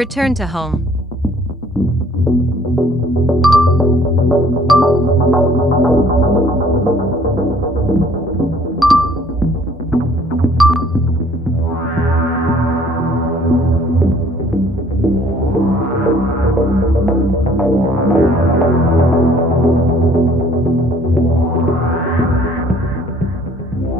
Return to home. Thank you.